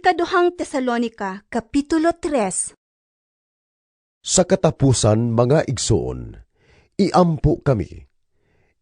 Ikaduhang Tesalonika, Kapitulo 3 Sa katapusan, mga igsoon, iampo kami.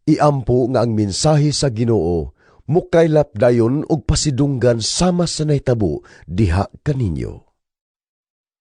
Iampo nga ang mensahe sa ginoo, mukaylap dayon og pasidunggan sama sa naitabo diha kaninyo.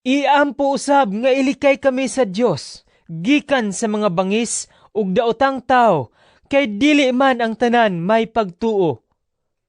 Iampo usab nga ilikay kami sa Dios, gikan sa mga bangis ug daotang tao, kay dili man ang tanan may pagtuo.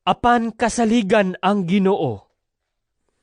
Apan kasaligan ang Ginoo.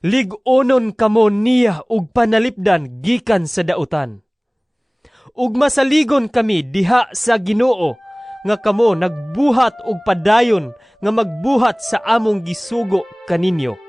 Ligonon kamo niya ug panalipdan gikan sa dautan. Ug masaligon kami diha sa Ginoo nga kamo nagbuhat og padayon nga magbuhat sa among gisugo kaninyo.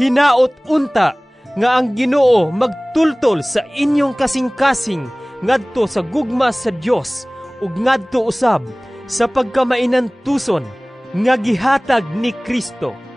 Hinaot unta nga ang Ginoo magtultol sa inyong kasing-kasing ngadto sa gugma sa Dios ug ngadto usab sa pagkamainan tuson nga gihatag ni Kristo.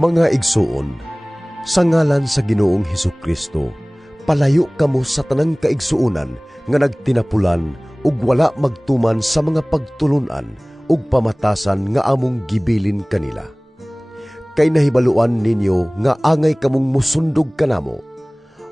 Mga igsoon, sa ngalan sa Ginoong Hesus Kristo, palayo kamo sa tanang kaigsuunan nga nagtinapulan ug wala magtuman sa mga pagtulunan ug pamatasan nga among gibilin kanila. Kay nahibaluan ninyo nga angay kamong musundog kanamo,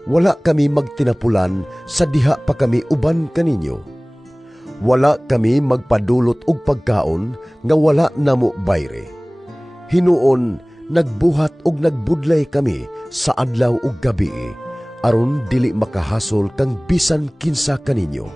wala kami magtinapulan sa diha pa kami uban kaninyo. Wala kami magpadulot og pagkaon nga wala namo bayre. Hinuon nagbuhat og nagbudlay kami sa adlaw ug gabi aron dili makahasol kang bisan kinsa kaninyo.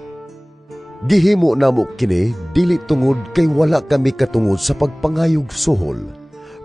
Gihimo namo kini dili tungod kay wala kami katungod sa pagpangayog suhol,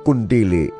kundili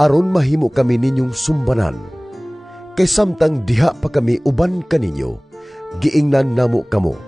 aron mahimo kami ninyong sumbanan. Kay samtang diha pa kami uban kaninyo, giingnan namo kamo.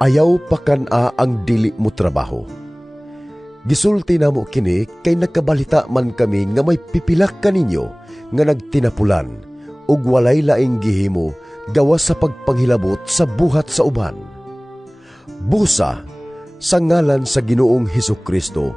Ayaw pa kana ang dili mo trabaho Gisulti namo kini kay nakabalita man kami nga may pipilak kaninyo nga nagtinapulan ug walay laing gihimo gawas sa pagpanghilabot sa buhat sa uban. Busa sa ngalan sa Ginoong Hesus Kristo,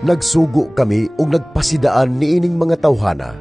nagsugo kami ug nagpasidaan niining mga tawhana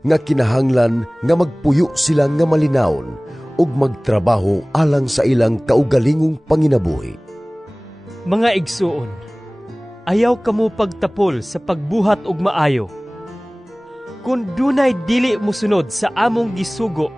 nga kinahanglan nga magpuyo sila nga malinawon ug magtrabaho alang sa ilang kaugalingong panginabuhi. Mga igsuon, ayaw kamo pagtapol sa pagbuhat og maayo. Kung dunay dili musunod sa among gisugo,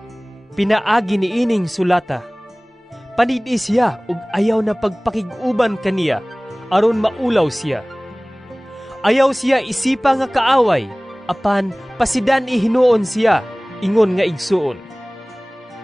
pinaagi ni ining sulata. Panidi siya ug ayaw na pagpakiguban kaniya aron maulaw siya. Ayaw siya isipa nga kaaway, apan pasidan ihinuon siya, ingon nga igsuon.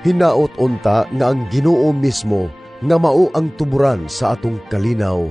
Hinaot unta nga ang Ginoo mismo nga mao ang tuburan sa atong kalinaw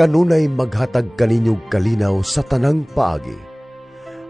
kanunay maghatag kaninyong kalinaw sa tanang paagi.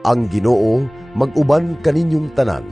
Ang Ginoo maguban kaninyong tanan.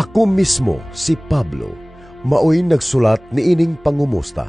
Ako mismo si Pablo, maoy nagsulat ni ining pangumusta.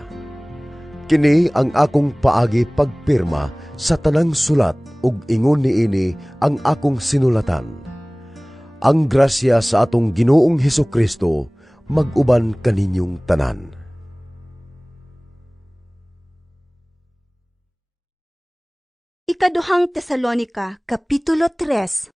Kini ang akong paagi pagpirma sa tanang sulat ug ingon ni ini ang akong sinulatan. Ang grasya sa atong Ginoong Heso Kristo maguban kaninyong tanan. Ikaduhang Tesalonika, Kapitulo 3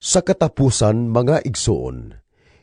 Sa katapusan, mga igsoon,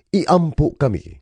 iampo kami.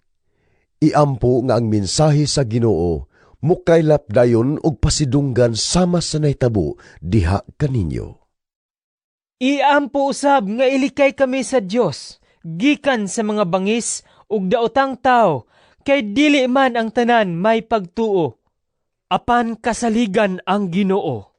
Iampo nga ang mensahe sa Ginoo mukaylap dayon og pasidunggan sama sa naitabo diha kaninyo. Iampo usab nga ilikay kami sa Dios, gikan sa mga bangis ug daotang tao, kay dili man ang tanan may pagtuo. Apan kasaligan ang Ginoo.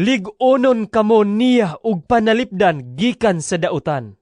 Ligonon kamo niya ug panalipdan gikan sa dautan.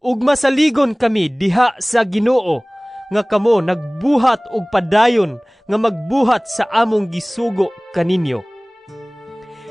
Ug masaligon kami diha sa Ginoo nga kamo nagbuhat og padayon nga magbuhat sa among gisugo kaninyo.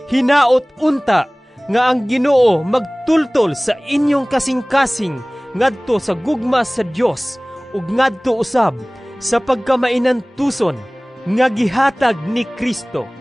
Hinaot unta nga ang Ginoo magtultol sa inyong kasing-kasing ngadto sa gugma sa Dios ug ngadto usab sa pagkamainan tuson nga gihatag ni Kristo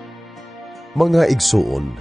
mga igsuon,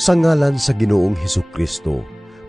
sa ngalan sa Ginoong Hesus Kristo,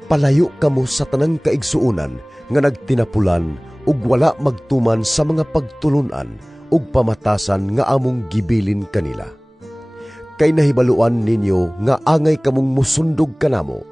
palayo kamo sa tanang kaigsuunan nga nagtinapulan ug wala magtuman sa mga pagtulunan ug pamatasan nga among gibilin kanila. Kay nahibaluan ninyo nga angay kamong musundog kanamo,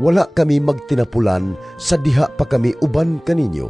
wala kami magtinapulan sa diha pa kami uban kaninyo.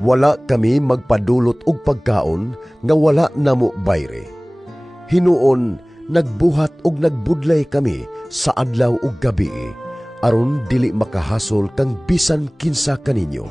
Wala kami magpadulot og pagkaon nga wala namo bayre. Hinuon nagbuhat og nagbudlay kami sa adlaw ug gabi aron dili makahasol kang bisan kinsa kaninyo.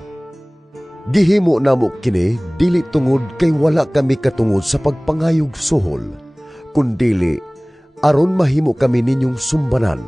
Gihimo namo kini dili tungod kay wala kami katungod sa pagpangayog suhol, kundili aron mahimo kami ninyong sumbanan.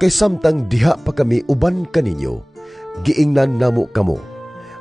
Kay samtang diha pa kami uban kaninyo, giingnan namo kamo,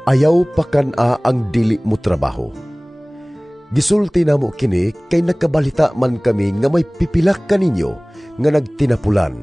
ayaw pa kana ang dili mo trabaho. Gisulti namo kini kay nakabalita man kami nga may pipilak kaninyo nga nagtinapulan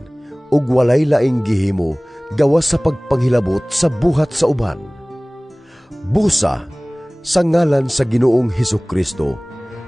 ug walay laing gihimo gawas sa pagpanghilabot sa buhat sa uban. Busa, sa ngalan sa Ginoong Hesus Kristo,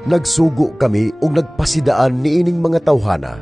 nagsugo kami ug nagpasidaan niining mga tawhana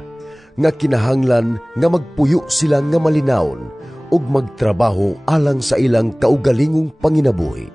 nga kinahanglan nga magpuyo sila nga malinawon ug magtrabaho alang sa ilang kaugalingong panginabuhi.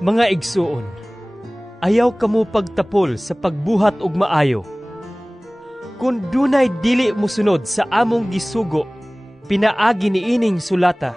Mga igsuon, ayaw kamo pagtapol sa pagbuhat og maayo. Kung dunay dili musunod sa among gisugo, pinaagi ni ining sulata.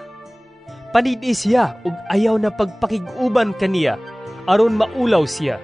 Panidi siya ug ayaw na pagpakiguban kaniya aron maulaw siya.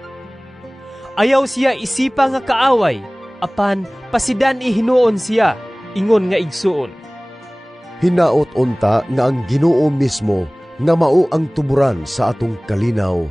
Ayaw siya isipa nga kaaway, apan pasidan ihinuon siya, ingon nga igsuon. Hinaot unta nga ang Ginoo mismo nga mao ang tuburan sa atong kalinaw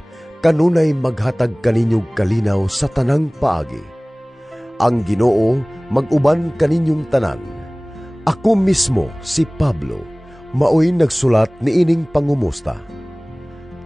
kanunay maghatag kaninyog kalinaw sa tanang paagi. Ang Ginoo maguban kaninyong tanan. Ako mismo si Pablo maoy nagsulat ni ining pangumusta.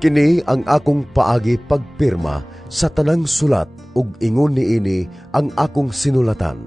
Kini ang akong paagi pagpirma sa tanang sulat ug ingon ni ini ang akong sinulatan.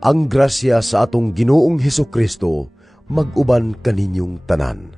Ang grasya sa atong Ginoong Hesus Kristo maguban kaninyong tanan.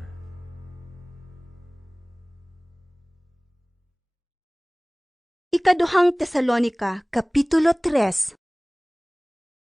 Ikaduhang Tesalonika, Kapitulo 3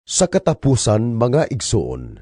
Sa katapusan, mga igsoon,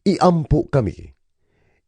iampo kami.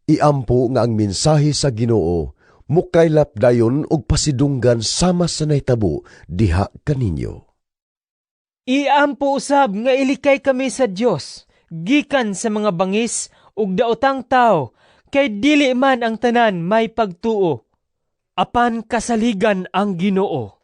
Iampo nga ang mensahe sa Ginoo mukaylap dayon og pasidunggan sama sa naitabo diha kaninyo. Iampo usab nga ilikay kami sa Dios, gikan sa mga bangis ug daotang tao, kay dili man ang tanan may pagtuo. Apan kasaligan ang Ginoo.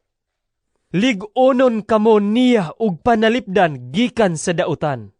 Ligunon kamo niya ug panalipdan gikan sa dautan.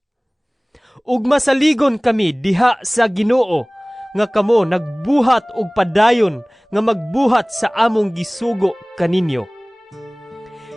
Ug masaligon kami diha sa Ginoo nga kamo nagbuhat og padayon nga magbuhat sa among gisugo kaninyo.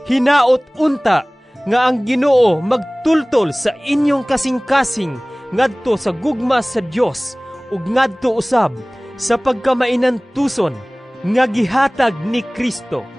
Hinaot unta nga ang Ginoo magtultol sa inyong kasing-kasing ngadto sa gugma sa Dios ug ngadto usab sa pagkamainan tuson nga gihatag ni Kristo.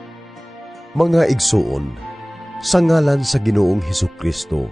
Mga igsuon, sa ngalan sa Ginoong Hesus Kristo,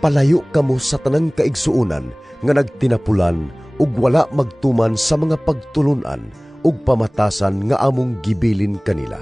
palayo kamo sa tanang kaigsuunan nga nagtinapulan ug wala magtuman sa mga pagtulunan ug pamatasan nga among gibilin kanila.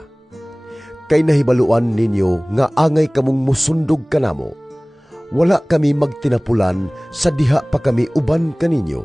Kay nahibaluan ninyo nga angay kamong musundog kanamo, wala kami magtinapulan sa diha pa kami uban kaninyo.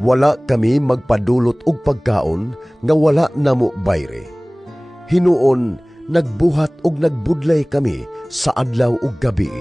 Wala kami magpadulot og pagkaon nga wala namo bayre. Hinuon nagbuhat og nagbudlay kami sa adlaw ug gabi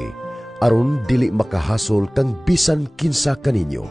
aron dili makahasol kang bisan kinsa kaninyo.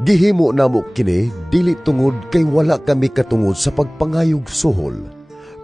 Gihimo namo kini dili tungod kay wala kami katungod sa pagpangayog suhol,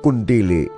kundili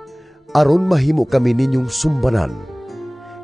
aron mahimo kami ninyong sumbanan.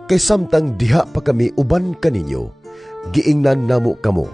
Kay samtang diha pa kami uban kaninyo, giingnan namo kamo,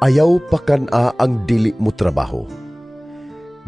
ayaw pa kana ang dili mo trabaho.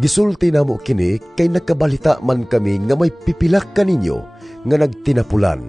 Gisulti namo kini kay nakabalita man kami nga may pipilak kaninyo nga nagtinapulan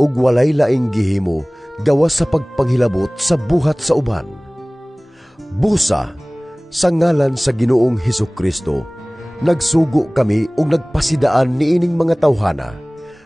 ug walay laing gihimo gawas sa pagpanghilabot sa buhat sa uban. Busa, sa ngalan sa Ginoong Hesus Kristo, nagsugo kami ug nagpasidaan niining mga tawhana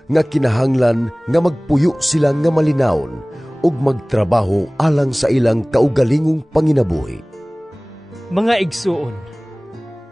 nga kinahanglan nga magpuyo sila nga malinawon ug magtrabaho alang sa ilang kaugalingong panginabuhi. Mga igsuon,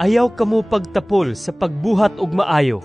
ayaw kamo pagtapol sa pagbuhat og maayo.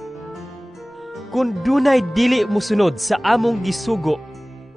Kung dunay dili musunod sa among gisugo,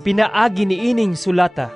pinaagi ni ining sulata.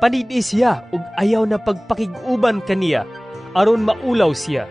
Panidi siya ug ayaw na pagpakiguban kaniya aron maulaw siya.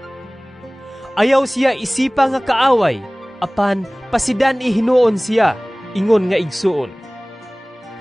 Ayaw siya isipa nga kaaway, apan pasidan ihinuon siya, ingon nga igsuon.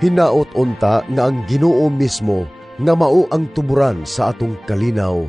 Hinaot unta nga ang Ginoo mismo nga mao ang tuburan sa atong kalinaw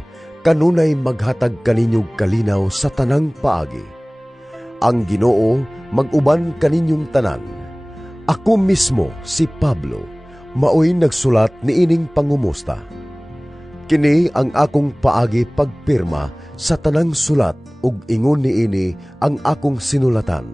kanunay maghatag kaninyog kalinaw sa tanang paagi. Ang Ginoo maguban kaninyong tanan. Ako mismo si Pablo maoy nagsulat niining pangumusta. Kini ang akong paagi pagpirma sa tanang sulat ug ingon niini ang akong sinulatan.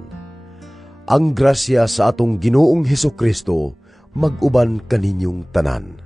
Ang grasya sa atong Ginoong Heso Kristo maguban kaninyong tanan.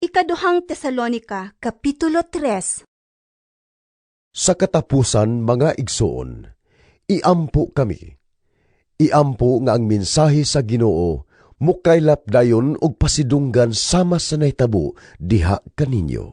Ikaduhang Tesalonika, Kapitulo 3 Sa katapusan, mga igsoon, iampo kami. Iampo nga ang mensahe sa Ginoo mukaylap dayon og pasidunggan sama sa nahitabo diha kaninyo.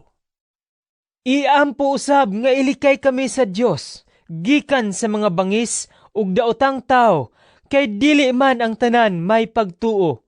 Iampo usab nga ilikay kami sa Dios gikan sa mga bangis ug daotang tao kay dili man ang tanan may pagtuo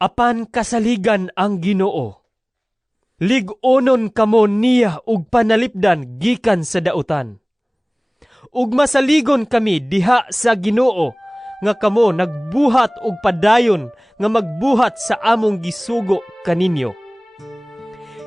apan kasaligan ang Ginoo. Ligonon kamo niya ug panalipdan gikan sa dautan. Ug masaligon kami diha sa Ginoo nga kamo nagbuhat og padayon nga magbuhat sa among gisugo kaninyo.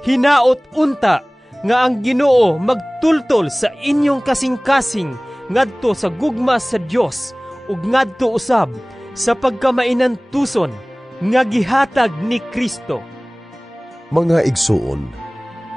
Hinaot unta nga ang Ginoo magtultol sa inyong kasing-kasing ngadto sa gugma sa Dios ug ngadto usab sa pagkamainan tuson nga gihatag ni Kristo. Mga igsuon,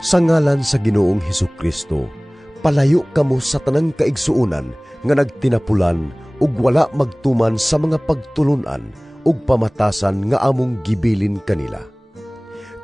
sa ngalan sa Ginoong Heso Kristo, palayo kamo sa tanang kaigsuonan nga nagtinapulan ug wala magtuman sa mga pagtulunan ug pamatasan nga among gibilin kanila.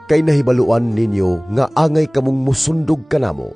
Kay nahibaluan ninyo nga angay kamong musundog kanamo.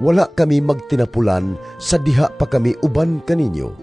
Wala kami magtinapulan sa diha pa kami uban kaninyo.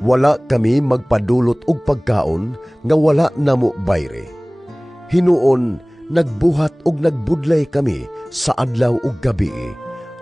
Wala kami magpadulot og pagkaon nga wala namo bayre. Hinuon nagbuhat og nagbudlay kami sa adlaw ug gabi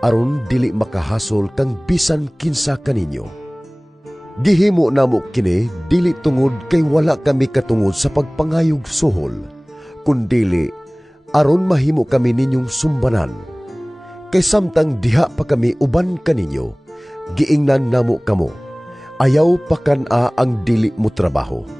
aron dili makahasol kang bisan kinsa kaninyo. Gihimo namo kini dili tungod kay wala kami katungod sa pagpangayog suhol, kundili aron mahimo kami ninyong sumbanan. Kay samtang diha pa kami uban kaninyo, giingnan namo kamo. Ayaw pa kana ang dili mo trabaho.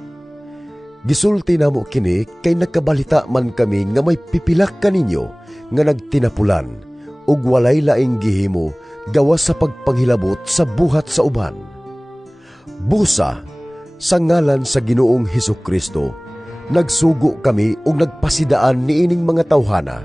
Gisulti namo kini kay nakabalita man kami nga may pipilak kaninyo nga nagtinapulan ug walay laing gihimo gawas sa pagpanghilabot sa buhat sa uban. Busa, sa ngalan sa Ginoong Heso Kristo, nagsugo kami ug nagpasidaan niining mga tawhana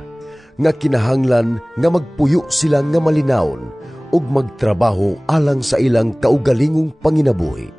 nga kinahanglan nga magpuyo sila nga malinawon ug magtrabaho alang sa ilang kaugalingong panginabuhi.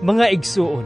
Mga igsuon,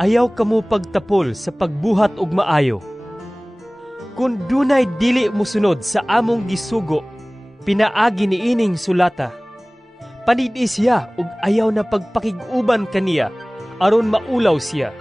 ayaw kamo pagtapol sa pagbuhat og maayo. Kung dunay dili musunod sa among gisugo, pinaagi ni ining sulata. Panidi siya ug ayaw na pagpakiguban kaniya aron maulaw siya.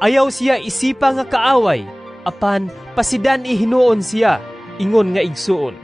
Ayaw siya isipa nga kaaway, apan pasidan ihinuon siya, ingon nga igsuon.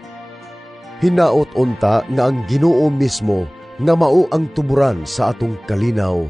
Hinaot unta nga ang Ginoo mismo nga mao ang tuburan sa atong kalinaw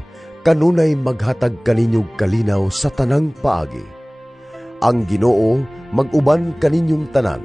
kanunay maghatag kaninyong kalinaw sa tanang paagi. Ang Ginoo maguban kaninyong tanan.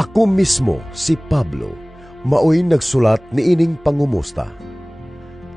Ako mismo si Pablo maoy nagsulat niining pangumusta.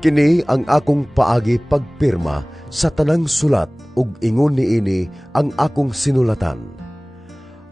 Kini ang akong paagi pagpirma sa tanang sulat ug ingon niini ang akong sinulatan.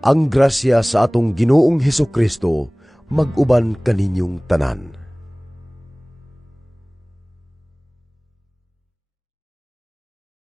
Ang grasya sa atong Ginoong Heso Kristo maguban kaninyong tanan.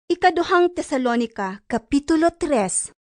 Ikaduhang Tesalonika, Kapitulo 3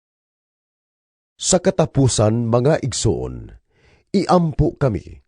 Sa katapusan, mga igsoon, iampo kami.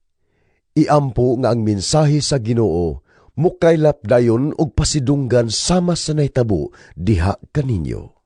Iampo nga ang mensahe sa Ginoo mukaylap dayon og pasidunggan sama sa nahitabo diha kaninyo.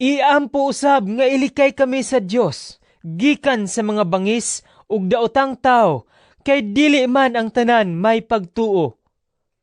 Iampo usab nga ilikay kami sa Dios gikan sa mga bangis ug daotang tao kay dili man ang tanan may pagtuo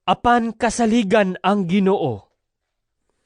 apan kasaligan ang Ginoo.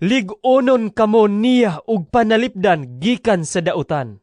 Ligonon kamo niya ug panalipdan gikan sa dautan.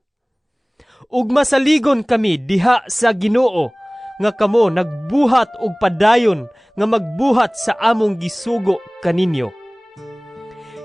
Ug masaligon kami diha sa Ginoo nga kamo nagbuhat og padayon nga magbuhat sa among gisugo kaninyo.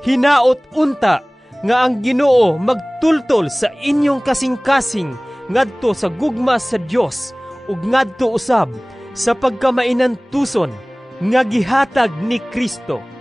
Hinaot unta nga ang Ginoo magtultol sa inyong kasing-kasing ngadto sa gugma sa Dios ug ngadto usab sa pagkamainan tuson nga gihatag ni Kristo.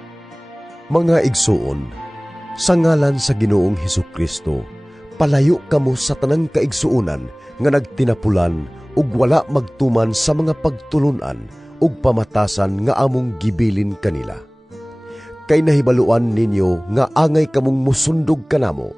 Mga igsuon, sa ngalan sa Ginoong Heso Kristo, palayo kamo sa tanang kaigsuonan nga nagtinapulan ug wala magtuman sa mga pagtulunan ug pamatasan nga among gibilin kanila. Kay nahibaluan ninyo nga angay kamong musundog kanamo,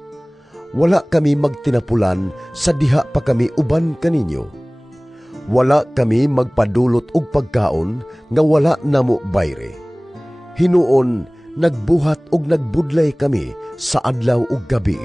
wala kami magtinapulan sa diha pa kami uban kaninyo. Wala kami magpadulot og pagkaon nga wala namo bayre. Hinuon nagbuhat og nagbudlay kami sa adlaw ug gabi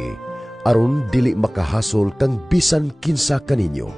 aron dili makahasol kang bisan kinsa kaninyo.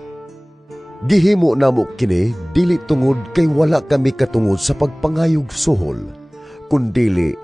Gihimo namo kini dili tungod kay wala kami katungod sa pagpangayog suhol, kundili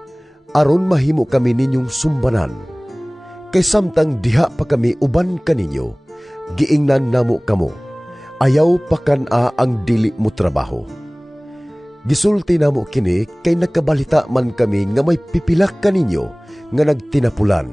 aron mahimo kami ninyong sumbanan. Kay samtang diha pa kami uban kaninyo, giingnan namo kamo, ayaw pakana ang dili mo trabaho. Gisulti namo kini kay nakabalita man kami nga may pipilak kaninyo nga nagtinapulan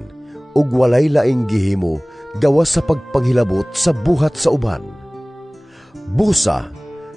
ug walay laing gihimo gawas sa pagpanghilabot sa buhat sa uban. Busa,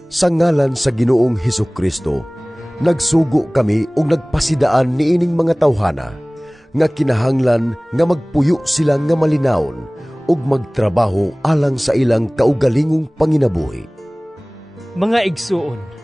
sa ngalan sa Ginoong Hesus Kristo, nagsugo kami ug nagpasidaan niining mga tawhana nga kinahanglan nga magpuyo sila nga malinawon ug magtrabaho alang sa ilang kaugalingong panginabuhi. Mga igsuon,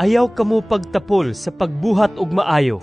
ayaw kamo pagtapol sa pagbuhat og maayo.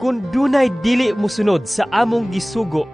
Kung dunay dili mo sunod sa among gisugo,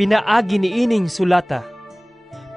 pinaagi ni ining sulata.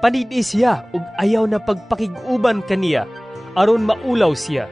Panidi siya ug ayaw na pagpakiguban kaniya aron maulaw siya.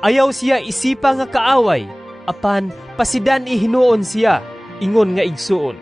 Ayaw siya isipa nga kaaway, apan pasidan ihinuon siya, ingon nga igsuon.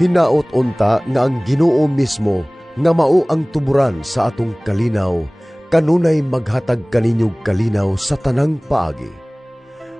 Hinaot unta nga ang Ginoo mismo nga mao ang tuburan sa atong kalinaw kanunay maghatag kaninyog kalinaw sa tanang paagi.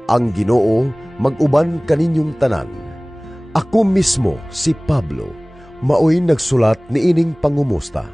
Ang Ginoo maguban kaninyong tanan. Ako mismo si Pablo maoy nagsulat ni ining pangumusta.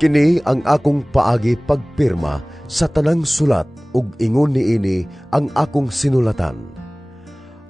Kini ang akong paagi pagpirma sa tanang sulat ug ingon ni ini ang akong sinulatan.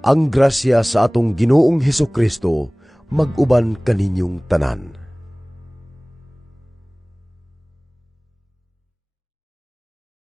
Ang grasya sa atong Ginoong Heso Kristo maguban kaninyong tanan.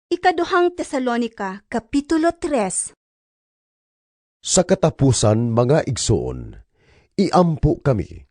Ikaduhang Tesalonika, Kapitulo 3 Sa katapusan, mga igsoon, iampo kami.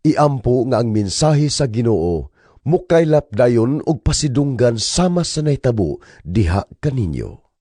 Iampo nga ang mensahe sa Ginoo mukaylap dayon og pasidunggan sama sa naitabo diha kaninyo.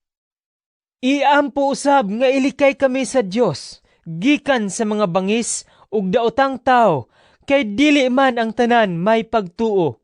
Iampo usab nga ilikay kami sa Dios, gikan sa mga bangis ug daotang tao, kay dili man ang tanan may pagtuo.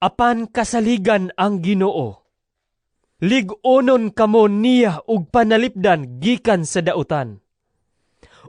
Apan kasaligan ang Ginoo. Ligonon kamo niya ug panalipdan gikan sa dautan.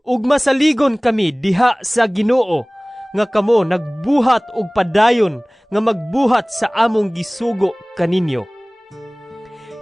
Ug masaligon kami diha sa Ginoo nga kamo nagbuhat og padayon nga magbuhat sa among gisugo kaninyo.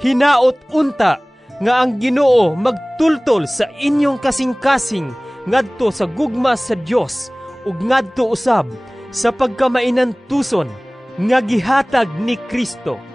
Hinaot unta nga ang Ginoo magtultol sa inyong kasing-kasing ngadto sa gugma sa Dios ug ngadto usab sa pagkamainan tuson nga gihatag ni Kristo.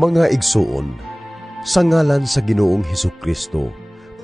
Mga igsuon, sa ngalan sa Ginoong Heso Kristo,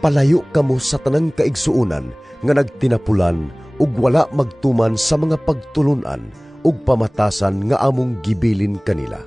palayo kamo sa tanang kaigsuunan nga nagtinapulan ug wala magtuman sa mga pagtulunan ug pamatasan nga among gibilin kanila.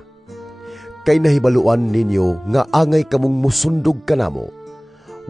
Kay nahibaluan ninyo nga angay kamong musundog kanamo,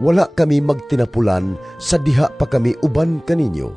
wala kami magtinapulan sa diha pa kami uban kaninyo.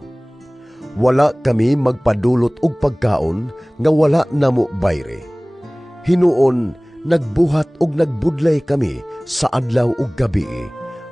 Wala kami magpadulot og pagkaon nga wala namo bayre. Hinuon nagbuhat og nagbudlay kami sa adlaw ug gabi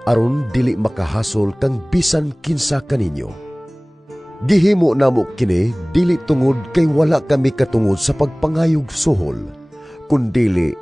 aron dili makahasol kang bisan kinsa kaninyo. Gihimo namo kini dili tungod kay wala kami katungod sa pagpangayog suhol, kundili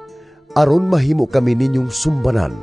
aron mahimo kami ninyong sumbanan.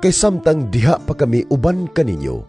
Kay samtang diha pa kami uban kaninyo,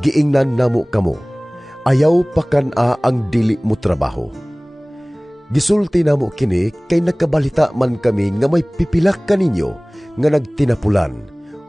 giingnan namo kamo, ayaw pakana ang dili mo trabaho. Gisulti namo kini kay nakabalita man kami nga may pipilak kaninyo nga nagtinapulan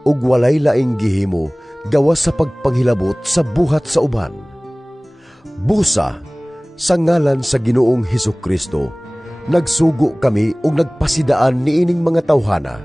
ug walay laing gihimo gawas sa pagpanghilabot sa buhat sa uban. Busa, sa ngalan sa Ginoong Heso Kristo, nagsugo kami ug nagpasidaan niining mga tawhana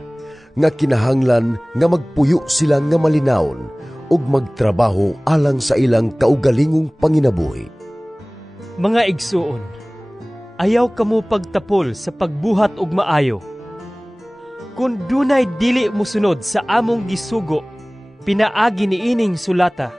nga kinahanglan nga magpuyo sila nga malinawon ug magtrabaho alang sa ilang kaugalingong panginabuhi. Mga igsuon, ayaw kamo pagtapol sa pagbuhat og maayo. Kung dunay dili mo sunod sa among gisugo, pinaagi ni ining sulata.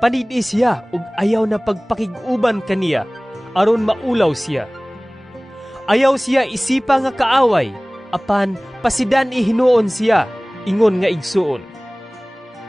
Panidi siya ug ayaw na pagpakiguban kaniya aron maulaw siya. Ayaw siya isipa nga kaaway, apan pasidan ihinuon siya, ingon nga igsuon.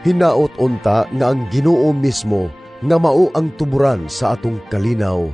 Hinaot unta nga ang Ginoo mismo nga mao ang tuburan sa atong kalinaw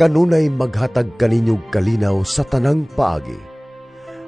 kanunay maghatag kaninyog kalinaw sa tanang paagi.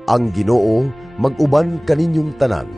Ang Ginoo maguban kaninyong tanan.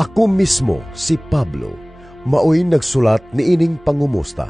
Ako mismo si Pablo maoy nagsulat ni ining pangumusta.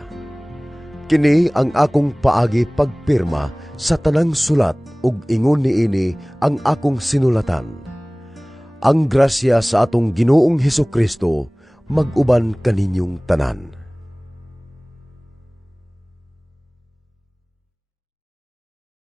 Kini ang akong paagi pagpirma sa tanang sulat ug ingon ni ini ang akong sinulatan. Ang grasya sa atong Ginoong Heso Kristo maguban kaninyong tanan.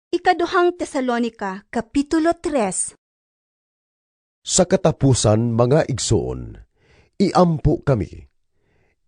Ikaduhang Tesalonika, Kapitulo 3 Sa katapusan, mga igsoon, iampo kami.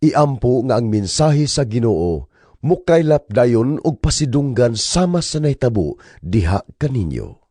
Iampo nga ang mensahe sa Ginoo mukaylap dayon og pasidunggan sama sa naitabo diha kaninyo.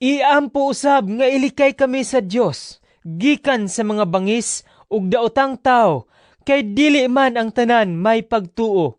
Iampo usab nga ilikay kami sa Dios, gikan sa mga bangis ug daotang tao, kay dili man ang tanan may pagtuo.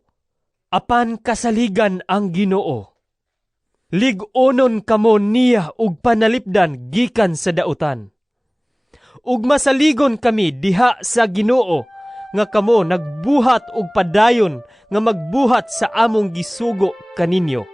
Apan kasaligan ang Ginoo. Ligonon kamo niya ug panalipdan gikan sa dautan. Ug masaligon kami diha sa Ginoo nga kamo nagbuhat og padayon nga magbuhat sa among gisugo kaninyo.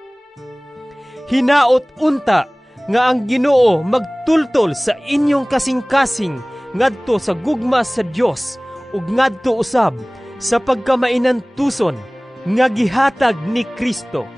Hinaot unta nga ang Ginoo magtultol sa inyong kasing-kasing ngadto sa gugma sa Dios ug ngadto usab sa pagkamainan tuson nga gihatag ni Kristo.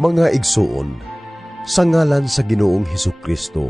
Mga igsoon, sa ngalan sa Ginoong Heso Kristo,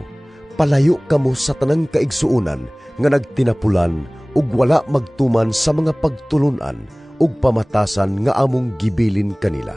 palayo kamo sa tanang kaigsuunan nga nagtinapulan ug wala magtuman sa mga pagtulunan ug pamatasan nga among gibilin kanila.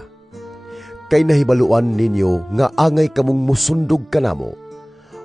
Kay nahibaluan ninyo nga angay kamong musundog kanamo.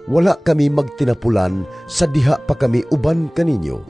Wala kami magtinapulan sa diha pa kami uban kaninyo.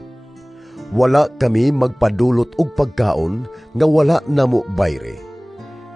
Wala kami magpadulot og pagkaon nga wala namo bayre.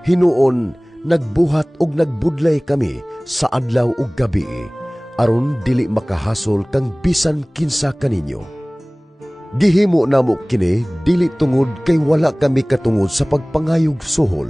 Hinuon nagbuhat og nagbudlay kami sa adlaw ug gabi aron dili makahasol kang bisan kinsa kaninyo. Gihimo namo kini dili tungod kay wala kami katungod sa pagpangayog suhol,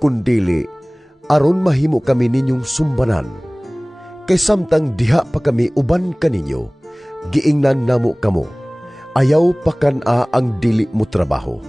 kundili aron mahimo kami ninyong sumbanan. Kay samtang diha pa kami uban kaninyo, giingnan namo kamo, ayaw pa kana ang dili mo trabaho.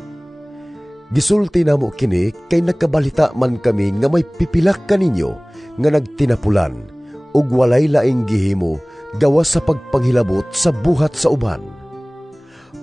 Gisulti namo kini kay nakabalita man kami nga may pipilak kaninyo nga nagtinapulan ug walay laing gihimo gawas sa pagpanghilabot sa buhat sa uban.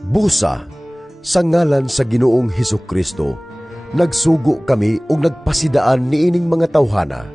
Busa, sa ngalan sa Ginoong Heso Kristo, nagsugo kami ug nagpasidaan niining mga tawhana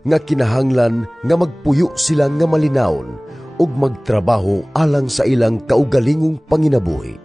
nga kinahanglan nga magpuyo sila nga malinawon ug magtrabaho alang sa ilang kaugalingong panginabuhi.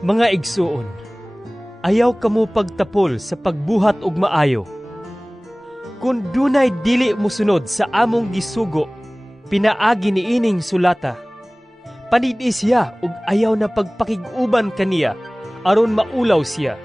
Mga igsuon, ayaw kamo pagtapol sa pagbuhat og maayo. Kung dunay dili musunod sa among gisugo, pinaagi ni ining sulata. Panidi siya ug ayaw na pagpakiguban kaniya aron maulaw siya.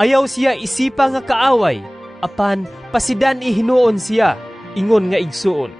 Ayaw siya isipa nga kaaway, apan pasidan ihinuon siya, ingon nga igsuon.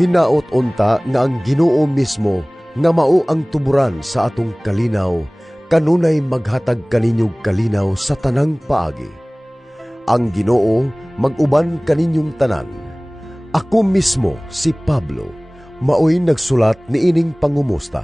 Hinaot unta nga ang Ginoo mismo nga mao ang tuburan sa atong kalinaw kanunay maghatag kaninyog kalinaw sa tanang paagi. Ang Ginoo maguban kaninyong tanan. Ako mismo si Pablo maoy nagsulat ni ining pangumusta.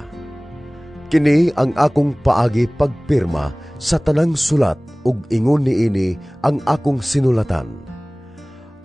Kini ang akong paagi pagpirma sa tanang sulat ug ingon ni ini ang akong sinulatan.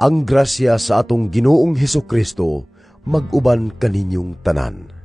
Ang grasya sa atong Ginoong Heso Kristo maguban kaninyong tanan.